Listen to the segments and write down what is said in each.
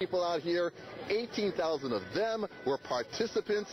people out here. 18,000 of them were participants,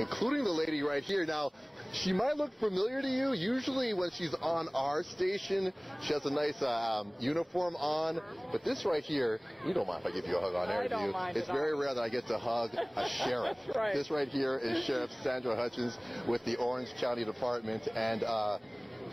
including the lady right here. Now, she might look familiar to you. Usually when she's on our station, she has a nice um, uniform on. But this right here, you don't mind if I give you a hug on air, I don't do you? mind it's very all. rare that I get to hug a sheriff. Right. This right here is Sheriff Sandra Hutchens with the Orange County Department. And uh,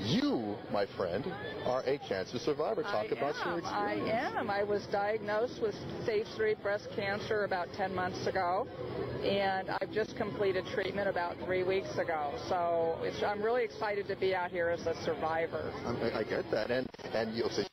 you, my friend, are a cancer survivor. Talk I about your am. I am. I was diagnosed with stage three breast cancer about 10 months ago, and I've just completed treatment about three weeks ago. So it's, I'm really excited to be out here as a survivor. Um, I, I get that. And and you so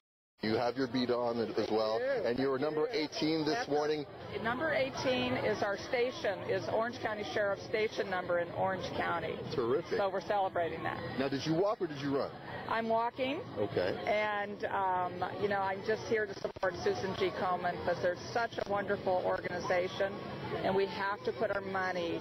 you have your beat on as well. And you were number 18 this That's- morning. Number 18 is our station, is Orange County Sheriff's station number in Orange County. Terrific. So we're celebrating that. Now, did you walk or did you run? I'm walking. Okay. And, um, you know, I'm just here to support Susan G. Komen because they're such a wonderful organization, and we have to put our money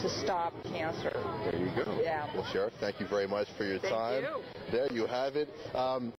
to stop cancer. There you go. Yeah. Well, Sheriff, thank you very much for your Thank time. you. There you have it. Um,